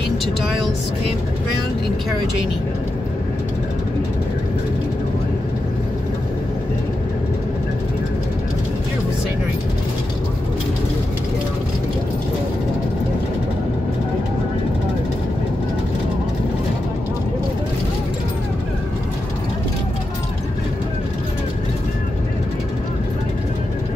Into Dale's campground in Karijini.